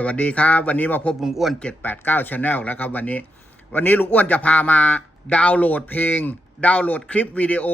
สวัสดีครับ วันนี้มาพบลุงอ้วน 789 Channel แล้วครับวันนี้ วันนี้ลุงอ้วนจะพามาดาวน์โหลดเพลง ดาวน์โหลดคลิปวิดีโอ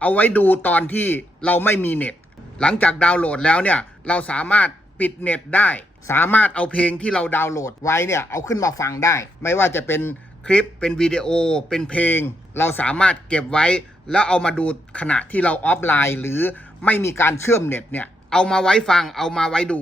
เอาไว้ดูตอนที่เราไม่มีเน็ต หลังจากดาวน์โหลดแล้วเนี่ย เราสามารถปิดเน็ตได้ สามารถเอาเพลงที่เราดาวน์โหลดไว้เนี่ยเอาขึ้นมาฟังได้ ไม่ว่าจะเป็นคลิปเป็นวิดีโอเป็นเพลง เราสามารถเก็บไว้ แล้วเอามาดูขณะที่เราออฟไลน์ หรือไม่มีการเชื่อมเน็ตเนี่ยเอามาไว้ฟังเอามาไว้ดู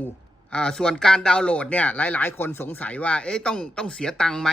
ส่วนการดาวน์โหลดเนี่ยหลาย ๆ คนสงสัยว่าเอ๊ะต้องต้องเสียตังค์ไหม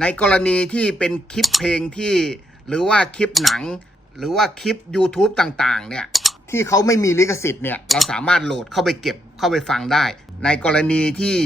ในกรณีที่เป็นคลิปเพลงที่ หรือว่าคลิปหนัง หรือว่าคลิป YouTube ต่างๆ เนี่ยที่เขาไม่มีลิขสิทธิ์เนี่ยเราสามารถโหลดเข้าไปเก็บเข้าไปฟังได้ ในกรณีที่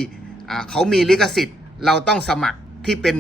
อ่าเขามีลิขสิทธิ์ เราต้องสมัครที่เป็น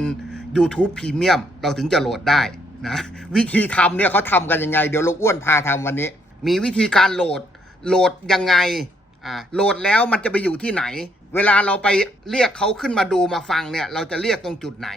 YouTube Premium เราถึงจะโหลดได้นะวิธีทำเนี่ยเขาทำกันยังไง เดี๋ยวลูกอ้วนพาทำวันนี้ มีวิธีการโหลดโหลดยังไง อ่าโหลดแล้วมันจะไปอยู่ที่ไหน เวลาเราไปเรียกเขาขึ้นมาดูมาฟังเนี่ย เราจะเรียกตรงจุดไหน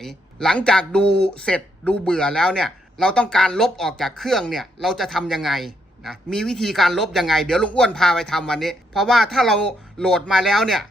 หลังจากดูเสร็จดูเบื่อแล้วเนี่ย เราต้องการลบออกจากเครื่องเนี่ย เราจะทำยังไงนะมีวิธีการลบยังไง เดี๋ยวลุงอ้วนพาไปทำวันนี้ เพราะว่าถ้าเราโหลดมาแล้วเนี่ย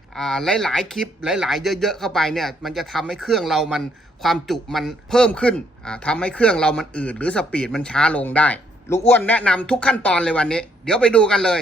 หลายๆ คลิปหลาย ๆ เยอะ ๆ เข้าไปเนี่ยมันจะทำให้เครื่องเรามันความจุมันเพิ่มขึ้นอ่าทำให้เครื่องเรามันอืดหรือสปีดมันช้าลงได้ลุงอ้วนแนะนำทุกขั้นตอนเลยวันนี้ เดี๋ยวไปดูกันเลย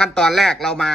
ขั้นตอนแรกเรามา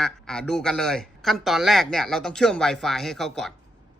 ดูกันเลย ขั้นตอนแรกเนี่ยเราต้องเชื่อม Wi-Fi ให้เขาก่อน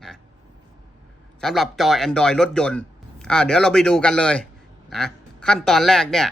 นะสำหรับจอ Android รถยนต์เดี๋ยวเราไปดูกันเลยนะขั้นตอนแรกเนี่ย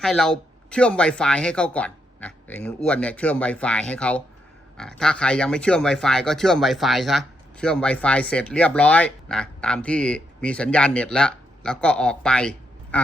ให้เราเชื่อม Wi-Fi ให้เขาก่อนนะอย่างอ้วนเนี่ยเชื่อม Wi-Fi ให้เขาถ้าใครยังไม่เชื่อม Wi-Fi ก็เชื่อม Wi-Fi ซะเชื่อม Wi-Fi เสร็จเรียบร้อยนะตามที่มีสัญญาณเน็ตแล้ว แล้วก็ออกไป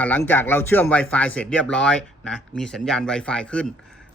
หลังจากเราเชื่อม Wi-Fi เสร็จเรียบร้อยนะมีสัญญาณ Wi-Fi ขึ้น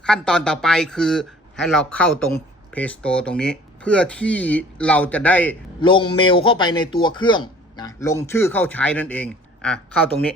ขั้นตอนต่อไปคือให้เราเข้าตรง Play Store ตรงนี้ เพื่อที่เราจะได้ลงเมลเข้าไปในตัวเครื่องนะลงชื่อเข้าใช้นั่นเองอะเข้าตรงนี้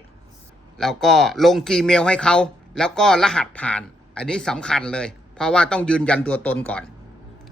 แล้วก็ลง Gmail ให้เขา แล้วก็รหัสผ่าน อันนี้สำคัญเลย เพราะว่าต้องยืนยันตัวตนก่อน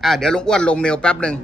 อะเดี๋ยวลุงอ้วนลงเมลแป๊บหนึ่ง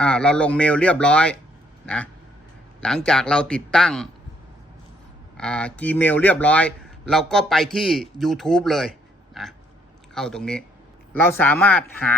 อ่าเราลงเมลเรียบร้อยนะหลังจากเราติดตั้งอ่า Gmail เรียบร้อย เราก็ไปที่ YouTube เลยนะเข้าตรงนี้ เราสามารถหา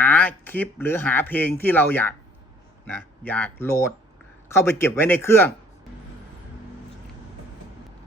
คลิปหรือหาเพลงที่เราอยากนะอยากโหลดเข้าไปเก็บไว้ในเครื่อง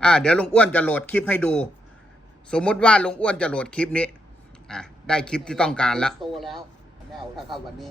อ่าเดี๋ยวลุงอ้วนจะโหลดคลิปให้ดู สมมติว่าลุงอ้วนจะโหลดคลิปนี้อะได้คลิปที่ต้องการแล้ว โตแล้วแนวถ้าเข้าวันนี้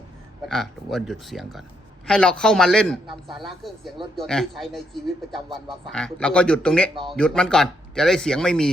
อะลุงอ้วนหยุดเสียงก่อน ให้เราเข้ามาเล่นนำสาระเครื่องเสียงรถยนต์อะที่ใช้ในชีวิตประจำวันมาฝากอะพื่อนๆเราก็หยุดตรงนี้องๆหยุดมันก่อน จะได้เสียงไม่มี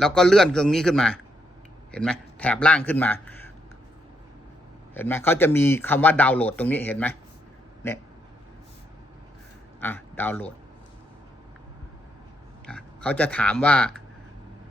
แล้วก็เลื่อนตรงนี้ขึ้นมา เห็นไหมแถบล่างขึ้นมา เห็นไหมเขาจะมีคำว่าดาวน์โหลดตรงนี้เห็นไหมเนี่ยอะดาวน์โหลดอะเขาจะถามว่า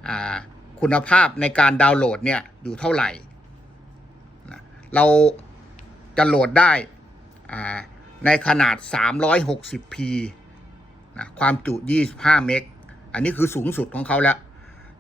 อ่าคุณภาพในการดาวน์โหลดเนี่ยอยู่เท่าไหร่นะเรา จะโหลดได้ในขนาด 360p นะความจุ 25 เมก อันนี้คือสูงสุดของเขาแล้ว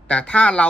แต่ถ้าเรา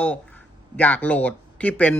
อยากโหลดที่เป็น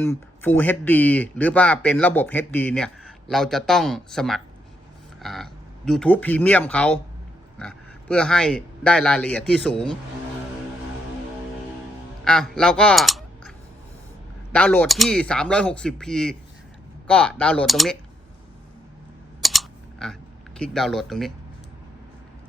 Full HD หรือว่าเป็นระบบ HD เนี่ย เราจะต้องสมัคร YouTube Premium เขานะเพื่อให้ได้รายละเอียดที่สูง อะ เราก็ดาวน์โหลดที่ 360p ก็ดาวน์โหลดตรงนี้ คลิกดาวน์โหลดตรงนี้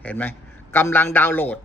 เห็นไหมกำลังดาวน์โหลด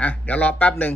อะเดี๋ยวรอแป๊บหนึ่ง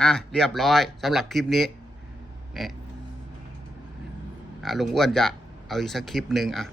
อะเรียบร้อยสำหรับคลิปนี้เนี่ยอะลุงอ้วนจะเอาอีกสักคลิปหนึ่งอะ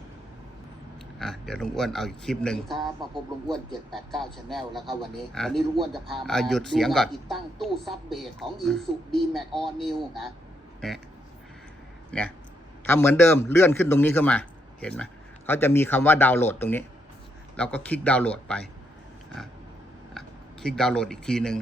อะเดี๋ยวลุงอ้วนเอาอีกคลิปหนึ่งครับมาพบลุงอ้วน789 Channel แล้วครับวันนี้อะวันนี้ลุงอ้วนจะพามาอะหยุดเสียงก่อนติดตั้งตู้ซับเบสของ i s u d m a x All New นะเนี่ย เนี่ยทำเหมือนเดิมเลื่อนขึ้นตรงนี้ขึ้นมา เห็นไหมเขาจะมีคำว่าดาวน์โหลดตรงนี้ เราก็คลิกดาวน์โหลดไปคลิกดาวน์โหลดอีกทีหนึ่ง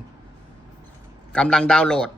กำลังดาวน์โหลด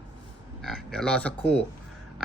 เดี๋ยวรอสักครู่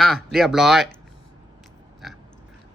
อะเรียบร้อย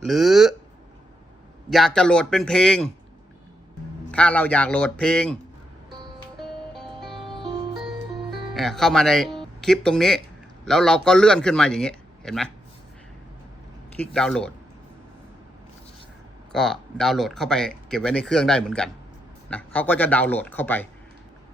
หรืออยากจะโหลดเป็นเพลง ถ้าเราอยากโหลดเพลง เข้ามาในคลิปตรงนี้ แล้วเราก็เลื่อนขึ้นมาอย่างนี้ เห็นไหม ลิกดาวน์โหลด ก็ดาวน์โหลดเข้าไปเก็บไว้ในเครื่องได้เหมือนกันนะเขาก็จะดาวน์โหลดเข้าไป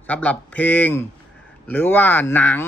สำหรับเพลง หรือว่าหนัง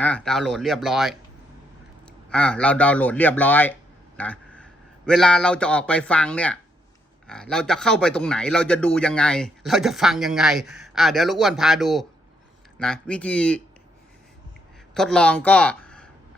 อะดาวน์โหลดเรียบร้อยอะเราดาวน์โหลดเรียบร้อยนะเวลาเราจะออกไปฟังเนี่ยเราจะเข้าไปตรงไหนเราจะดูยังไง เราจะฟังยังไง อะเดี๋ยวลูกอ้วนพาดูนะวิธีทดลองก็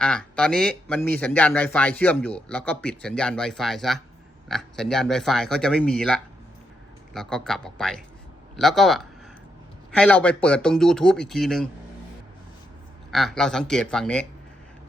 อะตอนนี้มันมีสัญญาณ Wi-Fi เชื่อมอยู่ แล้วก็ปิดสัญญาณ Wi-Fi ซะนะสัญญาณ Wi-Fi เขาจะไม่มีละเราก็กลับออกไป แล้วก็ให้เราไปเปิดตรง YouTube อีกทีนึงอะเราสังเกตฝั่งนี้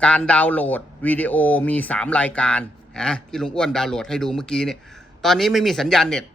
การดาวน์โหลดวิดีโอมี 3 รายการนะที่ลุงอ้วนดาวน์โหลดให้ดูเมื่อกี้เนี่ยตอนนี้ไม่มีสัญญาณเน็ต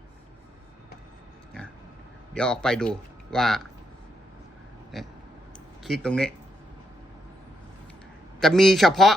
เดี๋ยวออกไปดูว่าคลิกตรงนี้ จะมีเฉพาะ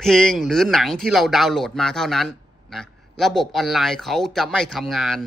เพลงหรือหนังที่เราดาวน์โหลดมาเท่านั้นนะระบบออนไลน์เขาจะไม่ทำงาน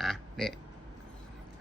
อะนี่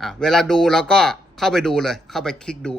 อะเวลาดูเราก็เข้าไปดูเลย เข้าไปคลิกดู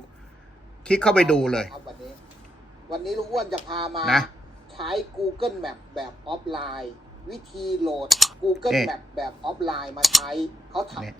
คลิกเข้าไปดูเลย ครับวันนี้ วันนี้ลุงอ้วนจะพามานะ ใช้ Google Map แบบออฟไลน์ วิธีโหลด Google นี่ Map แบบออฟไลน์มาใช้เขาทเนี่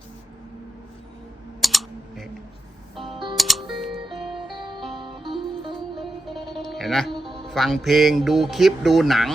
ห็นไหมฟังเพลงดูคลิปดูหนัง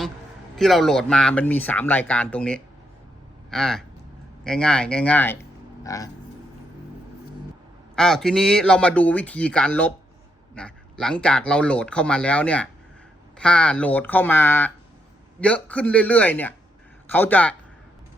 ที่เราโหลดมามันมีสามรายการตรงนี้ อ่า ง่ายๆง่ายๆอ่าอ้าวทีนี้เรามาดูวิธีการลบนะหลังจากเราโหลดเข้ามาแล้วเนี่ย ถ้าโหลดเข้ามาเยอะขึ้นเรื่อยๆ เนี่ยเขาจะ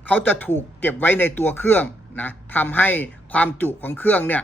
เขาจะถูกเก็บไว้ในตัวเครื่องนะทำให้ความจุของเครื่องเนี่ย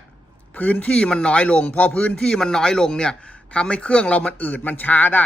พื้นที่มันน้อยลง พอพื้นที่มันน้อยลงเนี่ย ทำให้เครื่องเรามันอืดมันช้าได้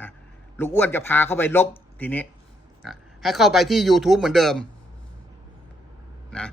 นะลูกอ้วนจะพาเข้าไปลบทีนี้นะให้เข้าไปที่ YouTube เหมือนเดิมนะ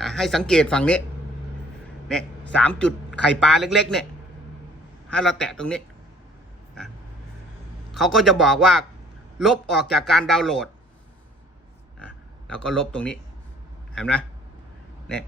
นะให้สังเกตฝั่งนี้เนี่ยสามจุดไข่ปลาเล็ก ๆ เนี่ยให้เราแตะตรงนี้นะเขาก็จะบอกว่า ลบออกจากการดาวน์โหลดนะแล้วก็ลบตรงนี้เห็นไหมเนี่ย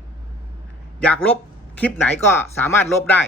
อยากลบคลิปไหนก็สามารถลบได้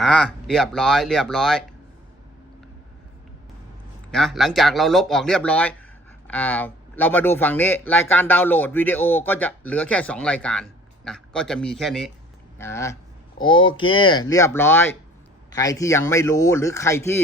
อ่าเรียบร้อยเรียบร้อยนะหลังจากเราลบออกเรียบร้อยอ่าเรามาดูฝั่งนี้รายการดาวน์โหลดวิดีโอก็จะเหลือแค่สองรายการนะก็จะมีแค่นี้อ่าโอเคเรียบร้อย ใครที่ยังไม่รู้หรือใครที่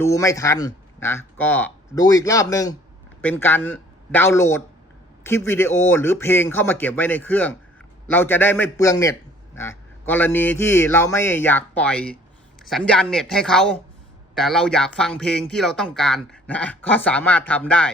ดูไม่ทันนะก็ดูอีกรอบนึง เป็นการดาวน์โหลดคลิปวิดีโอหรือเพลงเข้ามาเก็บไว้ในเครื่อง เราจะได้ไม่เปลืองเน็ต กรณีที่เราไม่อยากปล่อยสัญญาณเน็ตให้เขา แต่เราอยากฟังเพลงที่เราต้องการนะก็สามารถทำได้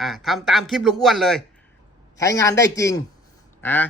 อ่าทำตามคลิปลุงอ้วนเลย ใช้งานได้จริงอะ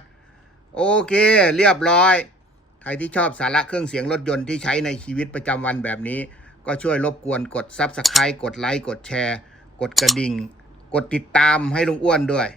โอเคเรียบร้อย ใครที่ชอบสาระเครื่องเสียงรถยนต์ที่ใช้ในชีวิตประจำวันแบบนี้ ก็ช่วยรบกวนกด Subscribe กดไลค์กดแชร์ กดกระดิ่ง กดติดตามให้ลุงอ้วนด้วย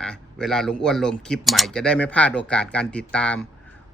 นะเวลาลุงอ้วนลงคลิปใหม่จะได้ไม่พลาดโอกาสการติดตาม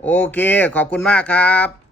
โอเค ขอบคุณมากครับ